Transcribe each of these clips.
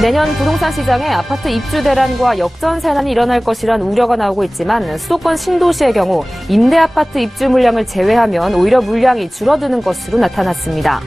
내년 부동산 시장에 아파트 입주 대란과 역전 세난이 일어날 것이란 우려가 나오고 있지만 수도권 신도시의 경우 임대 아파트 입주 물량을 제외하면 오히려 물량이 줄어드는 것으로 나타났습니다.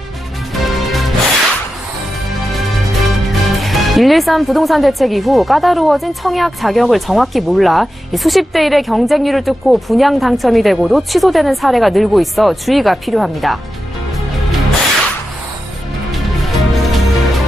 113 부동산 대책 이후 까다로워진 청약 자격을 정확히 몰라 수십 대 1의 경쟁률을 뚫고 분양 당첨이 되고도 취소되는 사례가 늘고 있어 주의가 필요합니다.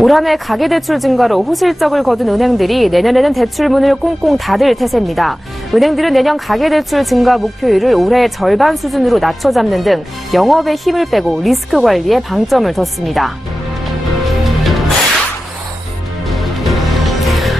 올 한해 가계대출 증가로 호실적을 거둔 은행들이 내년에는 대출문을 꽁꽁 닫을 태세입니다. 은행들은 내년 가계대출 증가 목표율을 올해 절반 수준으로 낮춰 잡는 등 영업에 힘을 빼고 리스크 관리에 방점을 뒀습니다.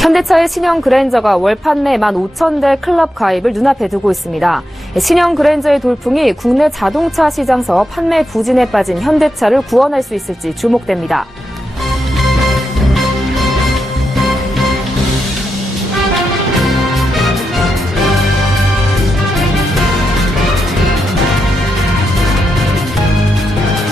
현대차의 신형 그랜저가 월 판매 15,000대 클럽 가입을 눈앞에 두고 있습니다. 신형 그랜저의 돌풍이 국내 자동차 시장서 판매 부진에 빠진 현대차를 구원할 수 있을지 주목됩니다.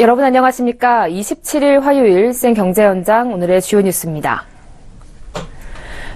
여러분 안녕하십니까. 27일 화요일 생경제 현장 오늘의 주요 뉴스입니다.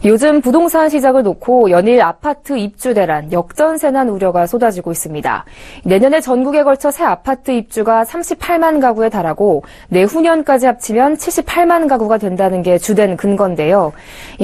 요즘 부동산 시작을 놓고 연일 아파트 입주 대란, 역전세난 우려가 쏟아지고 있습니다. 내년에 전국에 걸쳐 새 아파트 입주가 38만 가구에 달하고 내후년까지 합치면 78만 가구가 된다는 게 주된 근거인데요.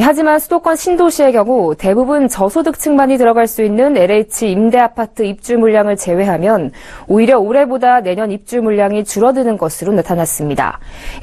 하지만 수도권 신도시의 경우 대부분 저소득층만이 들어갈 수 있는 LH 임대 아파트 입주 물량을 제외하면 오히려 올해보다 내년 입주 물량이 줄어드는 것으로 나타났습니다.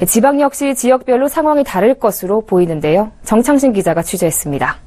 지방 역시 지역별로 상황이 다를 것으로 보이는데요. 정창신 기자가 취재 했습니다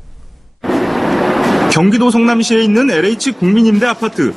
경기도 성남시에 있는 LH 국민임대 아파트.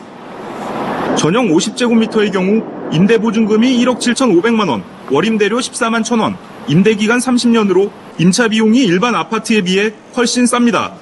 전용 50제곱미터의 경우 임대 보증금이 1억 7천5백만 원, 월임대료 14만 1천 원, 임대 기간 30년으로 임차 비용이 일반 아파트에 비해 훨씬 쌉니다.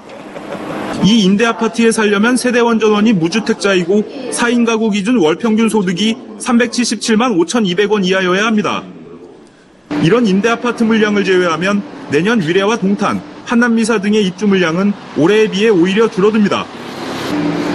이 임대 아파트에 살려면 세대 원 전원이 무주택자이고 4인 가구 기준 월 평균 소득이 377만 5,200원 이하여야 합니다. 이런 임대 아파트 물량을 제외하면 내년 위례와 동탄, 한남미사 등의 입주 물량은 올해에 비해 오히려 줄어듭니다.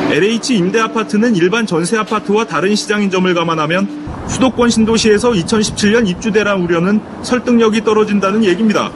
LH 임대 아파트는 일반 전세 아파트와 다른 시장인 점을 감안하면 수도권 신도시에서 2017년 입주 대란 우려는 설득력이 떨어진다는 얘기입니다.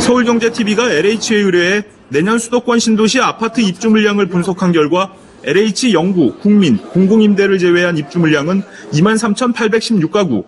서울경제TV가 LH에 의뢰해 내년 수도권 신도시 아파트 입주 물량을 분석한 결과 LH 영구, 국민, 공공임대를 제외한 입주 물량은 23,816가구,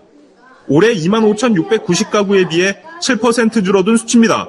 올해 25,690가구에 비해 7% 줄어든 수치입니다.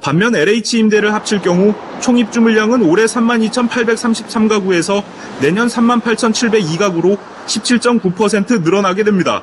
반면 LH 임대를 합칠 경우 총 입주 물량은 올해 32,833가구에서 내년 38,702가구로 17.9% 늘어나게 됩니다.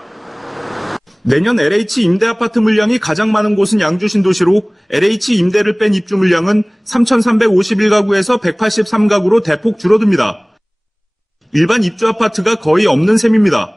내년 LH 임대 아파트 물량이 가장 많은 곳은 양주 신도시로 LH 임대를 뺀 입주 물량은 3,351가구에서 183가구로 대폭 줄어듭니다. 일반 입주 아파트가 거의 없는 셈입니다.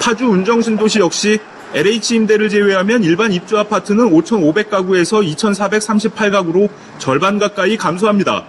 파주 운정 신도시 역시 LH 임대를 제외하면 일반 입주 아파트는 5,500가구에서 2,438가구로 절반 가까이 감소합니다.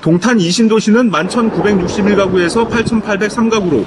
동탄 이신도시는 11,961가구에서 8,803가구로,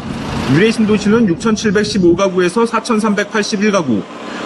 유래 신도시는 6,715가구에서 4,381가구,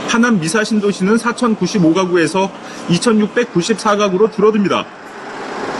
하남 미사 신도시는 4,095가구에서 2,694가구로 줄어듭니다.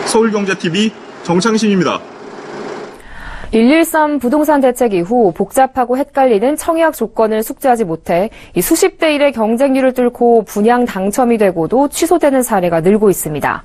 서울경제TV 정창신입니다. 113 부동산 대책 이후 복잡하고 헷갈리는 청약 조건을 숙지하지 못해 수십 대 1의 경쟁률을 뚫고 분양 당첨이 되고도 취소되는 사례가 늘고 있습니다.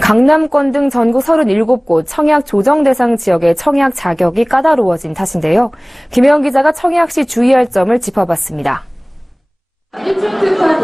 강남권 등 전국 37곳 청약 조정 대상 지역의 청약 자격이 까다로워진 탓인데요. 김혜영 기자가 청약 시 주의할 점을 짚어봤습니다.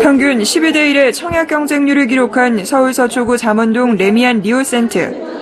평균 12대 1의 청약 경쟁률을 기록한 서울 서초구 잠원동 래미안 리오센트.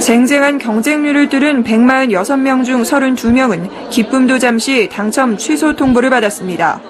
쟁쟁한 경쟁률을 뚫은 146명 중 32명은 기쁨도 잠시 당첨 취소 통보를 받았습니다.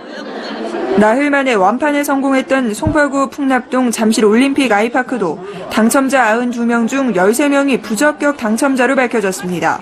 나흘 만에 완판에 성공했던 송파구 풍납동 잠실 올림픽 아이파크도 당첨자 92명 중 13명이 부적격 당첨자로 밝혀졌습니다.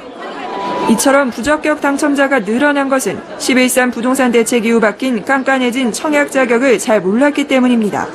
이처럼 부적격 당첨자가 늘어난 것은 11.3 부동산 대책 이후 바뀐 깐깐해진 청약 자격을 잘 몰랐기 때문입니다.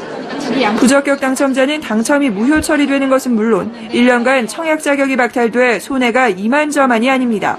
부적격 당첨자는 당첨이 무효 처리되는 것은 물론 1년간 청약 자격이 박탈돼 손해가 이만저만이 아닙니다.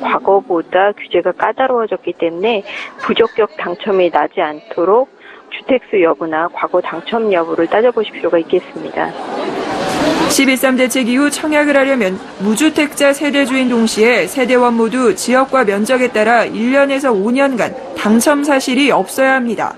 과거보다 규제가 까다로워졌기 때문에 부적격 당첨이 나지 않도록 주택수 여부나 과거 당첨 여부를 따져보실 필요가 있겠습니다. 11.3 대책 이후 청약을 하려면 무주택자 세대주인 동시에 세대원 모두 지역과 면적에 따라 1년에서 5년간 당첨 사실이 없어야 합니다.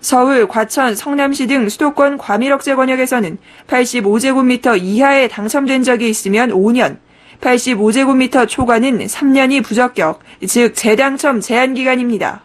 서울, 과천, 성남시 등 수도권 과밀억제 권역에서는 85제곱미터 이하에 당첨된 적이 있으면 5년, 85제곱미터 초과는 3년이 부적격, 즉 재당첨 제한 기간입니다.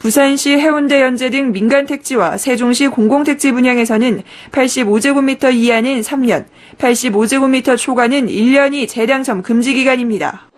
부산시 해운대 연재 등 민간 택지와 세종시 공공택지 분양에서는 85제곱미터 이하는 3년, 85제곱미터 초과는 1년이 재당첨 금지 기간입니다.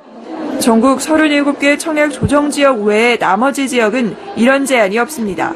전국 37개 청약 조정 지역 외에 나머지 지역은 이런 제한이 없습니다.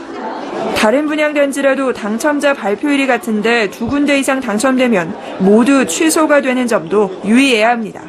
다른 분양단지라도 당첨자 발표일이 같은데 두 군데 이상 당첨되면 모두 취소가 되는 점도 유의해야 합니다.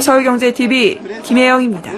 서울경제TV 김혜영입니다.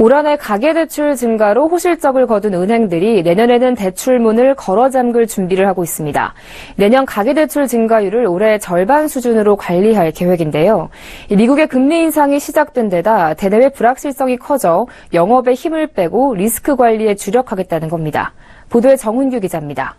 올 한해 가계대출 증가로 호실적을 거둔 은행들이 내년에는 대출문을 걸어 잠글 준비를 하고 있습니다. 내년 가계대출 증가율을 올해 절반 수준으로 관리할 계획인데요. 미국의 금리 인상이 시작된 데다 대내외 불확실성이 커져 영업에 힘을 빼고 리스크 관리에 주력하겠다는 겁니다. 보도에 정훈규 기자입니다.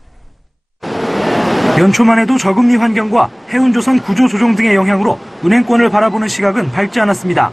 연초만 해도 저금리 환경과 해운조선 구조 조정 등의 영향으로 은행권을 바라보는 시각은 밝지 않았습니다.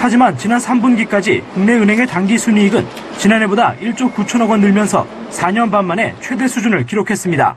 하지만 지난 3분기까지 국내 은행의 단기 순이익은 지난해보다 1조 9천억 원 늘면서 4년 반 만에 최대 수준을 기록했습니다.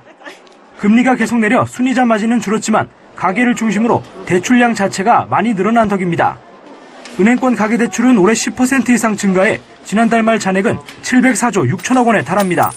금리가 계속 내려 순이자 마진은 줄었지만 가계를 중심으로 대출량 자체가 많이 늘어난 덕입니다. 은행권 가계 대출은 올해 10% 이상 증가해 지난달 말 잔액은 704조 6천억 원에 달합니다.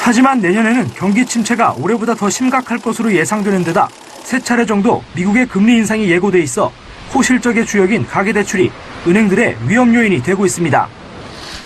하지만 내년에는 경기 침체가 올해보다 더 심각할 것으로 예상되는 데다 세 차례 정도 미국의 금리 인상이 예고돼 있어 호실적의 주역인 가계대출이 은행들의 위험 요인이 되고 있습니다.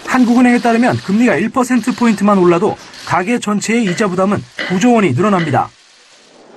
한국은행에 따르면 금리가 1%포인트만 올라도 가계 전체의 이자 부담은 9조 원이 늘어납니다.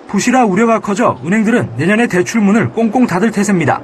부실화 우려가 커져 은행들은 내년에 대출문을 꽁꽁 닫을 태세입니다.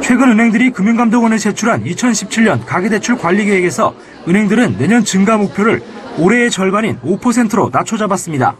최근 은행들이 금융감독원에 제출한 2017년 가계대출 관리 계획에서 은행들은 내년 증가 목표를 올해의 절반인 5%로 낮춰 잡았습니다.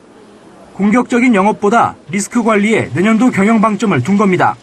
공격적인 영업보다 리스크 관리에 내년도 경영 방점을 둔 겁니다.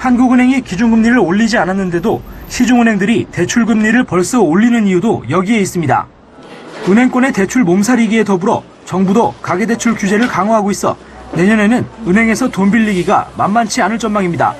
한국은행이 기준금리를 올리지 않았는데도 시중은행들이 대출금리를 벌써 올리는 이유도 여기에 있습니다. 은행권의 대출 몸살이기에 더불어 정부도 가계대출 규제를 강화하고 있어 내년에는 은행에서 돈 빌리기가 만만치 않을 전망입니다.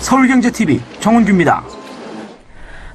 서울경제TV 정은규입니다.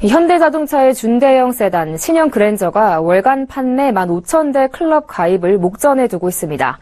현대자동차의 준대형 세단 신형 그랜저가 월간 판매 15,000대 클럽 가입을 목전에 두고 있습니다.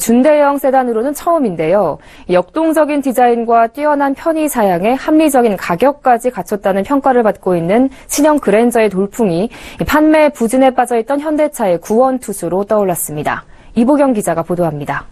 준대형 세단으로는 처음인데요. 역동적인 디자인과 뛰어난 편의 사양에 합리적인 가격까지 갖췄다는 평가를 받고 있는 신형 그랜저의 돌풍이 판매 부진에 빠져있던 현대차의 구원 투수로 떠올랐습니다. 이보경 기자가 보도합니다.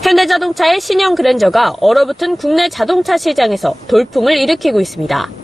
현대자동차의 신형 그랜저가 얼어붙은 국내 자동차 시장에서 돌풍을 일으키고 있습니다.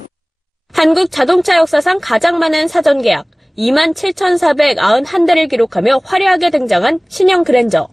한국 자동차 역사상 가장 많은 사전 계약 27,491대를 기록하며 화려하게 등장한 신형 그랜저.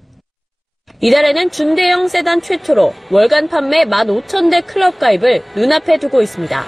이달에는 준대형 세단 최초로 월간 판매 15,000대 클럽 가입을 눈앞에 두고 있습니다.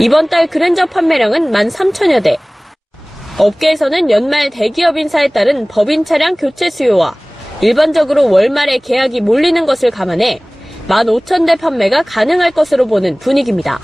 이번 달 그랜저 판매량은 13,000여 대. 업계에서는 연말 대기업 인사에 따른 법인 차량 교체 수요와 일반적으로 월말에 계약이 몰리는 것을 감안해 15,000대 판매가 가능할 것으로 보는 분위기입니다.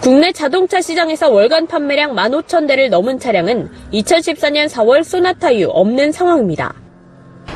국내 자동차 시장에서 월간 판매량 15,000대를 넘은 차량은 2014년 4월 소나타유 없는 상황입니다.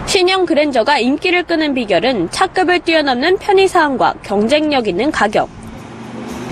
신형 그랜저가 인기를 끄는 비결은 차급을 뛰어넘는 편의사항과 경쟁력 있는 가격.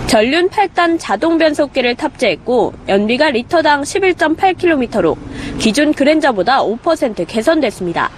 전륜 8단 자동 변속기를 탑재했고 연비가 리터당 11.8km로 기존 그랜저보다 5% 개선됐습니다.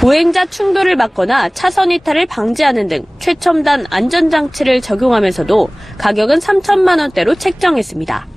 보행자 충돌을 막거나 차선 이탈을 방지하는 등 최첨단 안전장치를 적용하면서도 가격은 3천만 원대로 책정했습니다.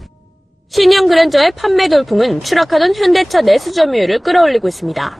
신형 그랜저의 판매 돌풍은 추락하던 현대차 내수 점유율을 끌어올리고 있습니다.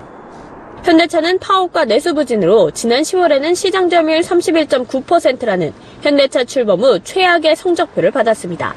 현대차는 파업과 내수 부진으로 지난 10월에는 시장 점유율 31.9%라는 현대차 출범 후 최악의 성적표를 받았습니다.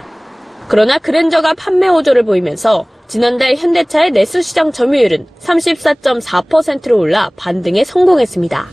그러나 그랜저가 판매 호조를 보이면서 지난달 현대차의 내수 시장 점유율은 34.4%로 올라 반등에 성공했습니다.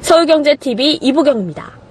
서울경제TV 이보경입니다.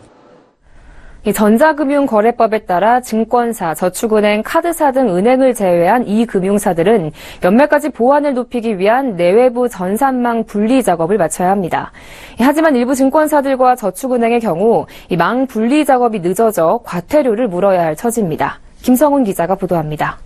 이 전자금융거래법에 따라 증권사, 저축은행, 카드사 등 은행을 제외한 이 금융사들은 연말까지 보안을 높이기 위한 내외부 전산망 분리 작업을 마쳐야 합니다. 하지만 일부 증권사들과 저축은행의 경우 이망 분리 작업이 늦어져 과태료를 물어야 할 처지입니다. 김성훈 기자가 보도합니다.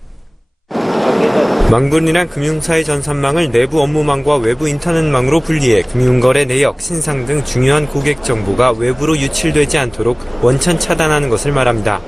망분이란 금융사의 전산망을 내부 업무망과 외부 인터넷망으로 분리해 금융거래 내역, 신상 등 중요한 고객 정보가 외부로 유출되지 않도록 원천 차단하는 것을 말합니다.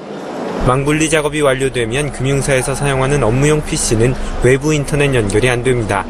망분리 작업이 완료되면 금융사에서 사용하는 업무용 PC는 외부 인터넷 연결이 안 됩니다.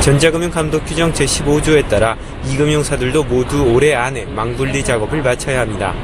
전자금융 감독 규정 제15조에 따라 이 금융사들도 모두 올해 안에 망분리 작업을 마쳐야 합니다.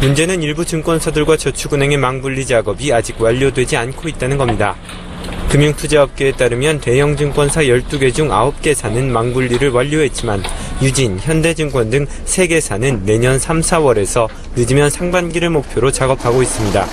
문제는 일부 증권사들과 저축은행의 망분리 작업이 아직 완료되지 않고 있다는 겁니다. 금융투자업계에 따르면 대형 증권사 12개 중 9개사는 망분리를 완료했지만 유진, 현대증권 등 3개사는 내년 3, 4월에서 늦으면 상반기를 목표로 작업하고 있습니다.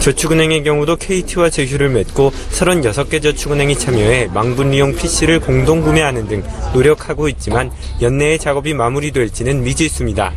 저축은행의 경우도 KT와 제휴를 맺고 36개 저축은행이 참여해 망분리용 PC를 공동 구매하는 등 노력하고 있지만 연내에 작업이 마무리될지는 미지수입니다.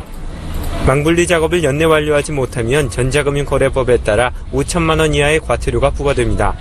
망분리 작업을 연내 완료하지 못하면 전자금융거래법에 따라 5천만 원 이하의 과태료가 부과됩니다.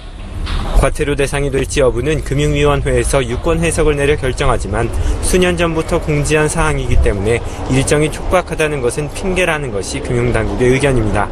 과태료 대상이 될지 여부는 금융위원회에서 유권 해석을 내려 결정하지만 수년 전부터 공지한 사항이기 때문에 일정이 촉박하다는 것은 핑계라는 것이 금융당국의 의견입니다.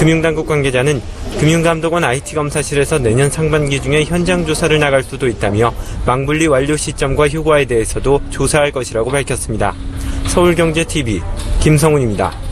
금융당국 관계자는 금융감독원 IT검사실에서 내년 상반기 중에 현장 조사를 나갈 수도 있다며 망분리 완료 시점과 효과에 대해서도 조사할 것이라고 밝혔습니다. 서울경제TV 김성훈입니다.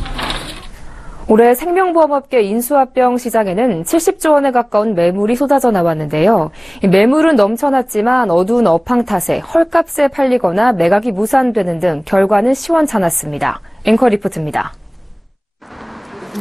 올해 생명보험업계 인수합병 시장에는 70조 원에 가까운 매물이 쏟아져 나왔는데요. 매물은 넘쳐났지만 어두운 업황 탓에 헐값에 팔리거나 매각이 무산되는 등 결과는 시원찮았습니다. 앵커 리포트입니다.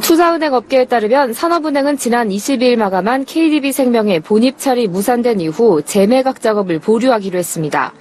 투자은행 업계에 따르면 산업은행은 지난 22일 마감한 KDB생명의 본입 차리 무산된 이후 재매각 작업을 보류하기로 했습니다.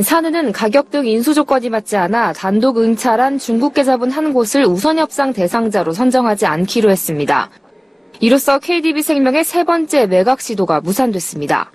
산은은 가격 등 인수 조건이 맞지 않아 단독 응찰한 중국계 자본 한 곳을 우선 협상 대상자로 선정하지 않기로 했습니다. 이로써 KDB생명의 세 번째 매각 시도가 무산됐습니다.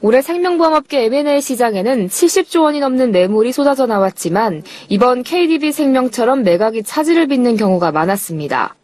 올해 생명보험업계 M&A 시장에는 70조 원이 넘는 매물이 쏟아져 나왔지만 이번 KDB생명처럼 매각이 차질을 빚는 경우가 많았습니다.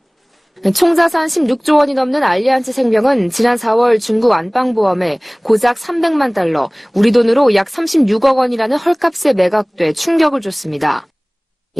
총자산 16조 원이 넘는 알리안츠 생명은 지난 4월 중국 안방보험에 고작 300만 달러, 우리 돈으로 약 36억 원이라는 헐값에 매각돼 충격을 줬습니다.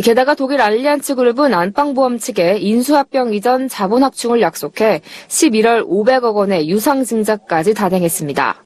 게다가 독일 알리안츠 그룹은 안방보험 측에 인수합병 이전 자본 확충을 약속해 11월 500억 원의 유상 증자까지 단행했습니다.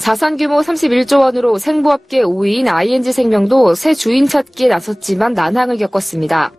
자산 규모 31조 원으로 생보업계 5위인 ING생명도 새 주인 찾기에 나섰지만 난항을 겪었습니다.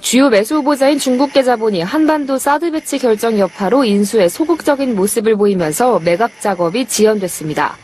주요 매수 후보자인 중국계 자본이 한반도 사드 배치 결정 여파로 인수에 소극적인 모습을 보이면서 매각 작업이 지연됐습니다.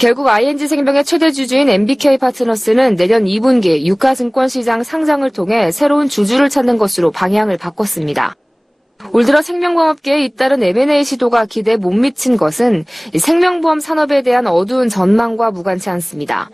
결국 ING생명의 최대 주주인 MBK 파트너스는 내년 2분기 유가증권 시장 상장을 통해 새로운 주주를 찾는 것으로 방향을 바꿨습니다. 올 들어 생명보험업계에 잇따른 M&A 시도가 기대에 못 미친 것은 생명보험 산업에 대한 어두운 전망과 무관치 않습니다.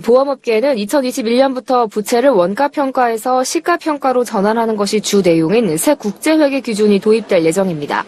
보험업계에는 2021년부터 부채를 원가평가에서 시가평가로 전환하는 것이 주 내용인 새 국제회계 기준이 도입될 예정입니다.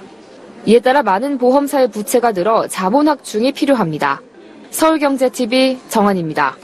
이에 따라 많은 보험사의 부채가 늘어 자본 확충이 필요합니다. 서울경제TV 정한입니다.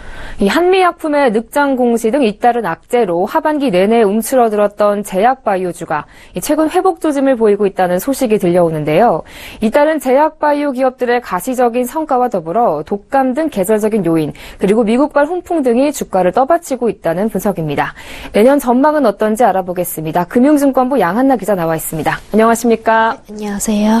이 한미약품의 늑장 공시 등 잇따른 악재로 하반기 내내 움츠러들었던 제약바이오주가 최근 회복 조짐을 보이고 있다는 소식이 들려오는데요. 이따른 제약바이오 기업들의 가시적인 성과와 더불어 독감 등 계절적인 요인 그리고 미국발 훈풍 등이 주가를 떠받치고 있다는 분석입니다. 내년 전망은 어떤지 알아보겠습니다. 금융증권부 양한나 기자 나와 있습니다. 안녕하십니까? 네, 안녕하세요.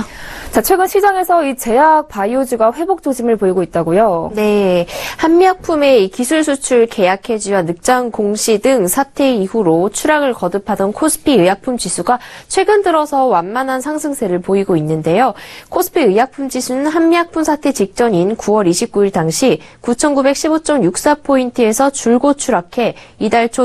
자, 최근 시장에서 이 제약 바이오주가 회복 조짐을 보이고 있다고요? 네, 한미약품의 기술 수출 계약 해지와 늑장 공시 등 사태 이후로 추락을 거듭하던 코스피 의약품 지수가 최근 들어서 완만한 상승세를 보이고 있는데요. 코스피 의약품 지수는 한미약품 사태 직전인 9월 29일 당시 9,915.64포인트에서 줄곧 추락해 이달 초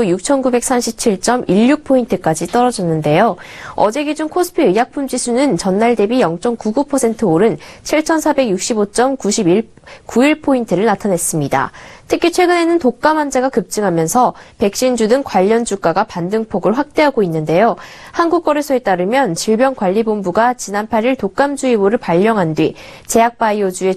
6,937.16포인트까지 떨어졌는데요. 어제 기준 코스피 의약품 지수는 전날 대비 0.99% 오른 7,465.91포인트를 나타냈습니다. 특히 최근에는 독감 환자가 급증하면서 백신주 등 관련 주가가 반등폭을 확대하고 있는데요. 한국거래소에 따르면 질병관리본부가 지난 8일 독감주의보를 발령한 뒤 제약바이오주의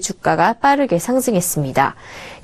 주가가 빠르게 상승했습니다.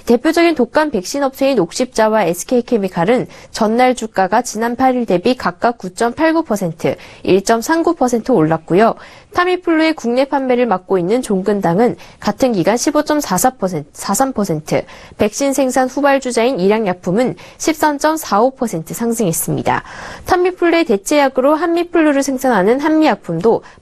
대표적인 독감 백신 업체인 옥십자와 SK케미칼은 전날 주가가 지난 8일 대비 각각 9.89%, 1.39% 올랐고요. 타미플루의 국내 판매를 맡고 있는 종근당은 같은 기간 15.44%, 43%, 백신 생산 후발주자인 일양약품은 13.45% 상승했습니다. 타미플루의 대체약으로 한미플루를 생산하는 한미약품도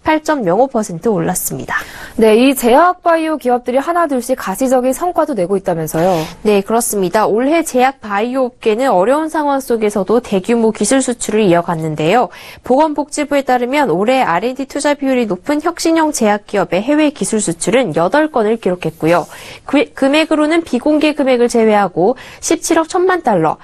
8.05% 올랐습니다. 네, 이 제약바이오 기업들이 하나둘씩 가시적인 성과도 내고 있다면서요. 네, 그렇습니다. 올해 제약 바이오 업계는 어려운 상황 속에서도 대규모 기술 수출을 이어갔는데요. 보건복지부에 따르면 올해 R&D 투자 비율이 높은 혁신형 제약 기업의 해외 기술 수출은 8건을 기록했고요. 그, 금액으로는 비공개 금액을 제외하고 17억 1천만 달러,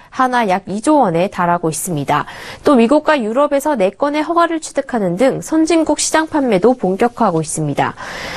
하나 약 2조 원에 달하고 있습니다. 또 미국과 유럽에서 4건의 허가를 취득하는 등 선진국 시장 판매도 본격화하고 있습니다.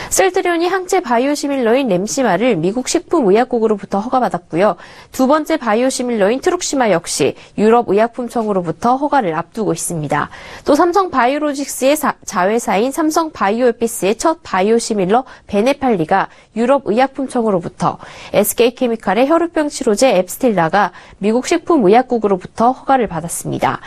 셀트리온이 항체 바이오 시밀러인 램시마를 미국 식품의약국으로부터 허가받았고요. 두 번째 바이오시밀러인 트룩시마 역시 유럽의약품청으로부터 허가를 앞두고 있습니다. 또 삼성 바이오로직스의 자회사인 삼성 바이오에피스의 첫 바이오시밀러 베네팔리가 유럽의약품청으로부터 SK케미칼의 혈우병 치료제 앱스틸라가 미국 식품의약국으로부터 허가를 받았습니다.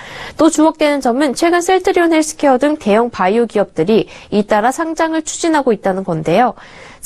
또 주목되는 점은 최근 셀트리온 헬스케어 등 대형 바이오 기업들이 잇따라 상장을 추진하고 있다는 건데요.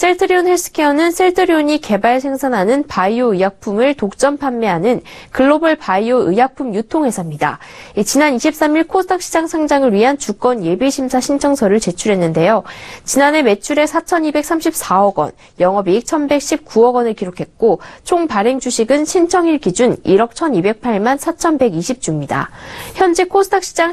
셀트리온 헬스케어는 셀트리온이 개발 생산하는 바이오 의약품을 독점 판매하는 글로벌 바이오 의약품 유통회사입니다. 지난 23일 코스닥 시장 상장을 위한 주권 예비심사 신청서를 제출했는데요. 지난해 매출액 4,234억 원, 영업이익 1,119억 원을 기록했고 총 발행 주식은 신청일 기준 1억 1,208만 4,120주입니다. 현재 코스닥 시장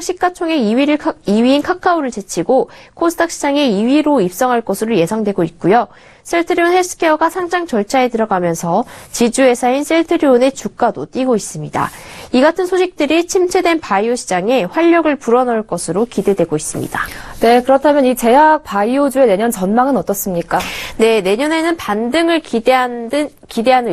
시가총액 2위를, 2위인 카카오를 제치고 코스닥 시장에 2위로 입성할 것으로 예상되고 있고요. 셀트리온 헬스케어가 상장 절차에 들어가면서 지주회사인 셀트리온의 주가도 뛰고 있습니다. 이 같은 소식들이 침체된 바이오 시장에 활력을 불어넣을 것으로 기대되고 있습니다. 네, 그렇다면 이 제약 바이오주의 내년 전망은 어떻습니까? 네, 내년에는 반등을 기대하는, 기대하는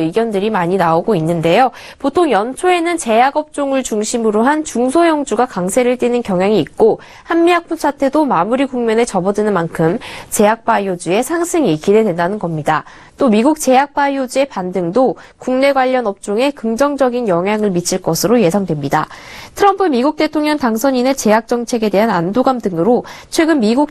의견들이 많이 나오고 있는데요. 보통 연초에는 제약업종을 중심으로 한 중소형주가 강세를 띠는 경향이 있고 한미약품 사태도 마무리 국면에 접어드는 만큼 제약 바이오주의 상승이 기대된다 는 겁니다. 또 미국 제약 바이오주의 반등도 국내 관련 업종에 긍정적인 영향을 미칠 것으로 예상됩니다. 트럼프 미국 대통령 당선인의 제약 정책에 대한 안도감 등으로 최근 미국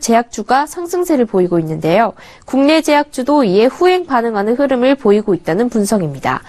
제약주가 상승세를 보이고 있는데요. 국내 제약주도 이에 후행 반응하는 흐름을 보이고 있다는 분석입니다.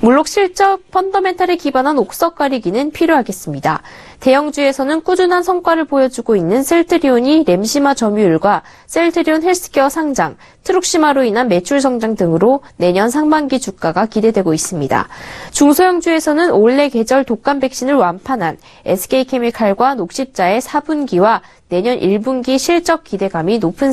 물론 실적 펀더멘탈에 기반한 옥석 가리기는 필요하겠습니다. 대형주에서는 꾸준한 성과를 보여주고 있는 셀트리온이 램시마 점유율과 셀트리온 헬스케어 상장, 트룩시마로 인한 매출 성장 등 으로 내년 상반기 주가가 기대되고 있습니다. 중소형주에서는 올해 계절 독감 백신을 완판한 SK케미칼과 녹십자의 4분기와 내년 1분기 실적 기대감이 높은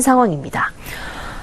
상황입니다.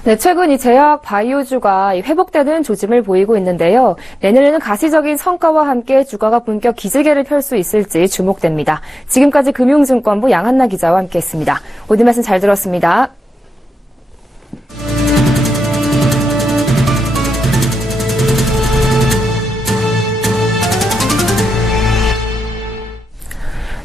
네, 최근 이 제약 바이오주가 회복되는 조짐을 보이고 있는데요. 내년에는 가시적인 성과와 함께 주가가 본격 기지개를 펼 수 있을지 주목됩니다. 지금까지 금융증권부 양한나 기자와 함께했습니다. 오늘 말씀 잘 들었습니다.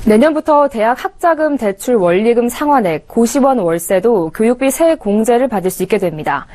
내년부터 대학 학자금 대출 원리금 상환액, 고시원 월세도 교육비 세액 공제를 받을 수 있게 됩니다.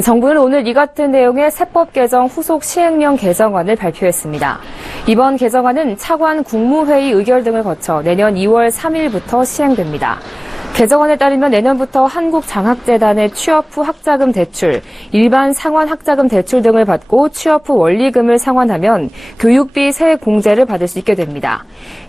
정부는 오늘 이 같은 내용의 세법 개정 후속 시행령 개정안을 발표했습니다. 이번 개정안은 차관 국무회의 의결 등을 거쳐 내년 2월 3일부터 시행됩니다. 개정안에 따르면 내년부터 한국장학재단의 취업 후 학자금 대출, 일반 상환 학자금 대출 등을 받고 취업 후 원리금을 상환하면 교육비 세액 공제를 받을 수 있게 됩니다.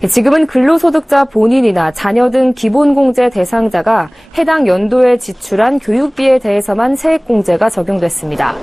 지금은 근로소득자 본인이나 자녀 등 기본공제 대상자가 해당 연도에 지출한 교육비에 대해서만 세액 공제가 적용됐습니다.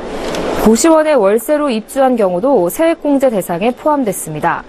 고시원에 월세로 입주한 경우도 세액공제 대상에 포함됐습니다.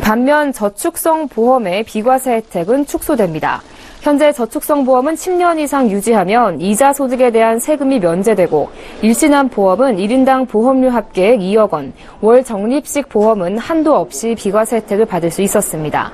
반면 저축성 보험의 비과세 혜택은 축소됩니다. 현재 저축성 보험은 10년 이상 유지하면 이자 소득에 대한 세금이 면제되고 일신한 보험은 1인당 보험료 합계액 2억 원, 월 적립식 보험은 한도 없이 비과세 혜택을 받을 수 있었습니다.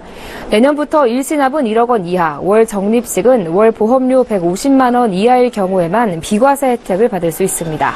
내년부터 일신합은 1억 원 이하, 월 적립식은 월 보험료 150만 원 이하일 경우에만 비과세 혜택을 받을 수 있습니다.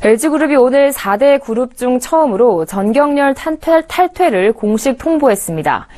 LG그룹이 오늘 4대 그룹 중 처음으로 전경련 탈퇴, 탈퇴를 공식 통보했습니다.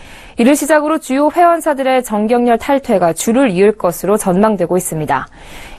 이를 시작으로 주요 회원사들의 정경련 탈퇴가 줄을 이을 것으로 전망되고 있습니다.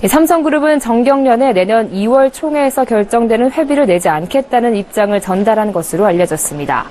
삼성그룹은 정경련에 내년 2월 총회에서 결정되는 회비를 내지 않겠다는 입장을 전달한 것으로 알려졌습니다.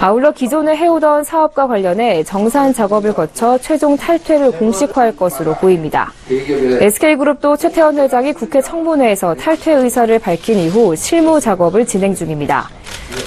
아울러 기존에 해오던 사업과 관련해 정산 작업을 거쳐 최종 탈퇴를 공식화할 것으로 보입니다. SK그룹도 최태원 회장이 국회 청문회에서 탈퇴 의사를 밝힌 이후 실무 작업을 진행 중입니다.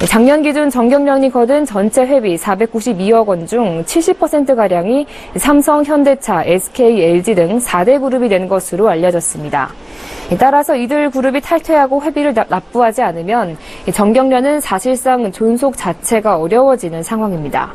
작년 기준 정경련이 거둔 전체 회비 492억 원 중 70%가량이 삼성, 현대차, SK, LG 등 4대 그룹이 낸 것으로 알려졌습니다. 따라서 이들 그룹이 탈퇴하고 회비를 납부하지 않으면 정경련은 사실상 존속 자체가 어려워지는 상황입니다.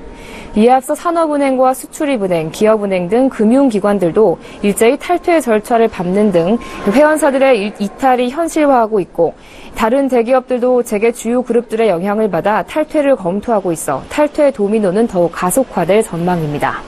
이에 앞서 산업은행과 수출입은행, 기업은행 등 금융기관들도 일제히 탈퇴 절차를 밟는 등 회원사들의 이탈이 현실화하고 있고 다른 대기업들도 재계 주요 그룹들의 영향을 받아 탈퇴를 검토하고 있어 탈퇴 도미노는 더욱 가속화될 전망입니다.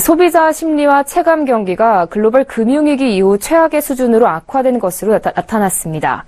소비자 심리와 체감 경기가 글로벌 금융위기 이후 최악의 수준으로 악화된 것으로 나타났습니다.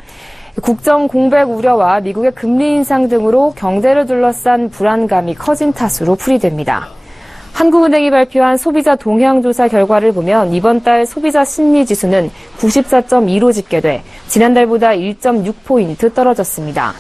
국정 공백 우려와 미국의 금리 인상 등으로 경제를 둘러싼 불안감이 커진 탓으로 풀이됩니다. 한국은행이 발표한 소비자 동향조사 결과를 보면 이번 달 소비자 심리 지수는 94.2로 집계돼 지난달보다 1.6포인트 떨어졌습니다.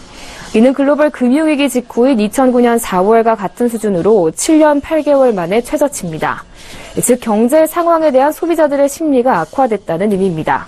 이는 글로벌 금융위기 직후인 2009년 4월과 같은 수준으로 7년 8개월 만에 최저치입니다. 즉 경제 상황에 대한 소비자들의 심리가 악화됐다는 의미입니다.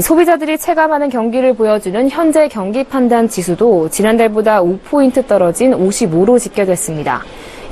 소비자들이 체감하는 경기를 보여주는 현재 경기 판단 지수도 지난달보다 5포인트 떨어진 55로 집계됐습니다.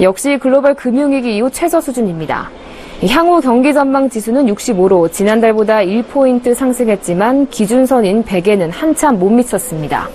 역시 글로벌 금융위기 이후 최저 수준입니다. 향후 경기 전망 지수는 65로 지난달보다 1포인트 상승했지만 기준선인 100에는 한참 못 미쳤습니다.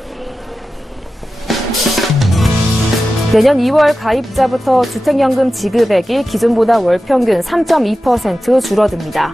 내년 2월 가입자부터 주택연금 지급액이 기존보다 월 평균 3.2% 줄어듭니다.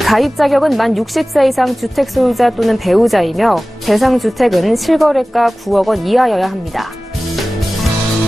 가입 자격은 만 60세 이상 주택 소유자 또는 배우자이며 대상 주택은 실거래가 9억 원 이하여야 합니다.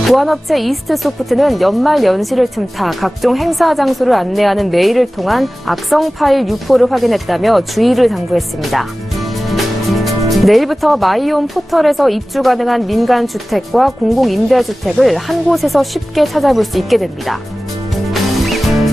보안업체 이스트소프트는 연말 연시를 틈타 각종 행사 장소를 안내하는 메일을 통한 악성 파일 유포를 확인했다며 주의를 당부했습니다. 내일부터 마이홈 포털에서 입주 가능한 민간 주택과 공공 임대 주택을 한 곳에서 쉽게 찾아볼 수 있게 됩니다.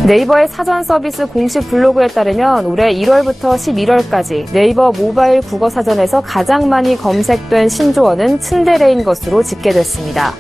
네이버의 사전 서비스 공식 블로그에 따르면 올해 1월부터 11월까지 네이버 모바일 국어 사전에서 가장 많이 검색된 신조어는 츤데레인 것으로 집계됐습니다.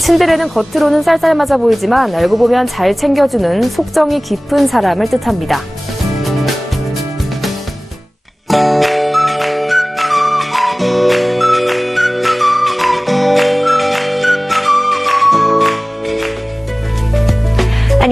츤데레는 겉으로는 쌀쌀맞아 보이지만 알고 보면 잘 챙겨주는 속정이 깊은 사람을 뜻합니다.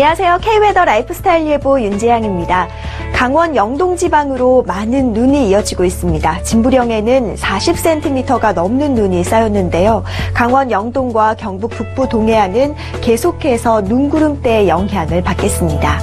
안녕하세요. K웨더 라이프스타일 예보 윤재양입니다. 강원 영동 지방으로 많은 눈이 이어지고 있습니다. 진부령에는 40cm가 넘는 눈이 쌓였는데요. 강원 영동과 경북 북부 동해안은 계속해서 눈구름대의 영향을 받겠습니다.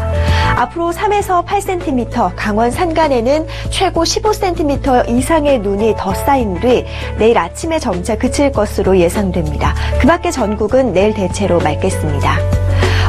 앞으로 3에서 8cm, 강원 산간에는 최고 15cm 이상의 눈이 더 쌓인 뒤 내일 아침에 점차 그칠 것으로 예상됩니다. 그 밖에 전국은 내일 대체로 맑겠습니다.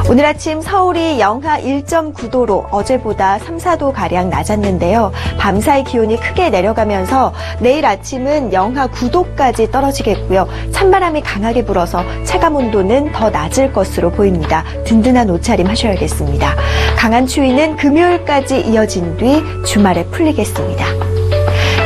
오늘 아침 서울이 영하 1.9도로 어제보다 3, 4도 가량 낮았는데요. 밤사이 기온이 크게 내려가면서 내일 아침은 영하 9도까지 떨어지겠고요. 찬바람이 강하게 불어서 체감 온도는 더 낮을 것으로 보입니다. 든든한 옷차림 하셔야겠습니다. 강한 추위는 금요일까지 이어진 뒤 주말에 풀리겠습니다.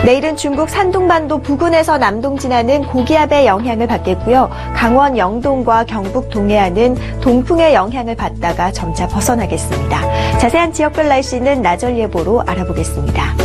내일은 중국 산둥반도 부근에서 남동 지나는 고기압의 영향을 받겠고요. 강원 영동과 경북 동해안은 동풍의 영향을 받다가 점차 벗어나겠습니다. 자세한 지역별 날씨는 나절 예보로 알아보겠습니다.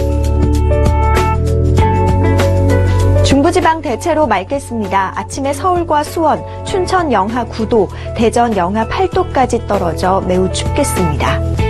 중부지방 대체로 맑겠습니다. 아침에 서울과 수원, 춘천 영하 9도, 대전 영하 8도까지 떨어져 매우 춥겠습니다.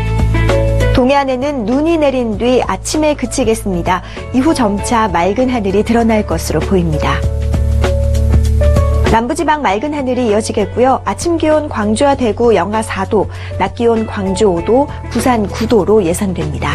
동해안에는 눈이 내린 뒤 아침에 그치겠습니다. 이후 점차 맑은 하늘이 드러날 것으로 보입니다. 남부지방 맑은 하늘이 이어지겠고요. 아침 기온 광주와 대구 영하 4도, 낮 기온 광주 5도, 부산 9도로 예상됩니다.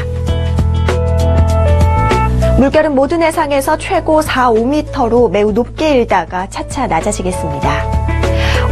물결은 모든 해상에서 최고 4, 5m로 매우 높게 일다가 차차 낮아지겠습니다.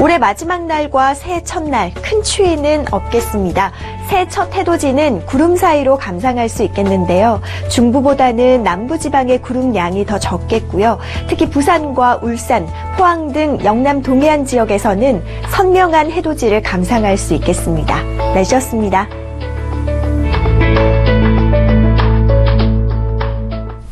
올해 마지막 날과 새해 첫날 큰 추위는 없겠습니다. 새해 첫 해돋이는 구름 사이로 감상할 수 있겠는데요. 중부보다는 남부 지방의 구름 양이 더 적겠고요. 특히 부산과 울산, 포항 등 영남 동해안 지역에서는 선명한 해돋이를 감상할 수 있겠습니다. 날씨였습니다.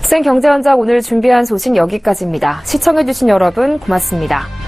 생 경제원장 오늘 준비한 소식 여기까지입니다. 시청해주신 여러분 고맙습니다.